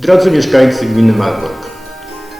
Drodzy mieszkańcy gminy Malbork,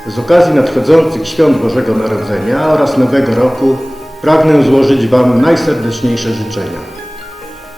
z okazji nadchodzących świąt Bożego Narodzenia oraz Nowego Roku pragnę złożyć Wam najserdeczniejsze życzenia.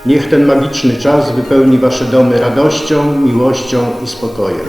Niech ten magiczny czas wypełni Wasze domy radością, miłością i spokojem.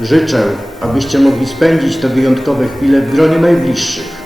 Życzę, abyście mogli spędzić te wyjątkowe chwile w gronie najbliższych,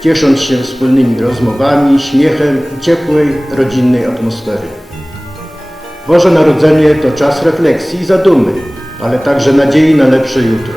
ciesząc się wspólnymi rozmowami, śmiechem i ciepłej, rodzinnej atmosfery. Boże Narodzenie to czas refleksji i zadumy, ale także nadziei na lepsze jutro.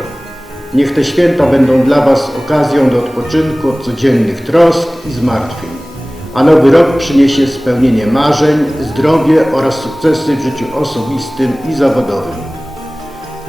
Niech te święta będą dla Was okazją do odpoczynku od codziennych trosk i zmartwień, a nowy rok przyniesie spełnienie marzeń, zdrowie oraz sukcesy w życiu osobistym i zawodowym.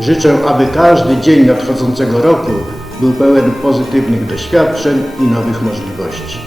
Życzę, aby każdy dzień nadchodzącego roku był pełen pozytywnych doświadczeń i nowych możliwości.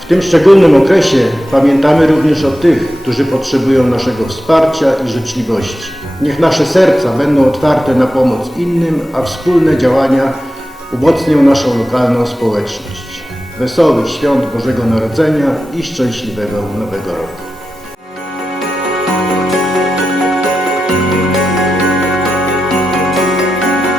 W tym szczególnym okresie pamiętamy również o tych, którzy potrzebują naszego wsparcia i życzliwości. Niech nasze serca będą otwarte na pomoc innym, a wspólne działania umocnią naszą lokalną społeczność. Wesołych świąt Bożego Narodzenia i szczęśliwego Nowego Roku.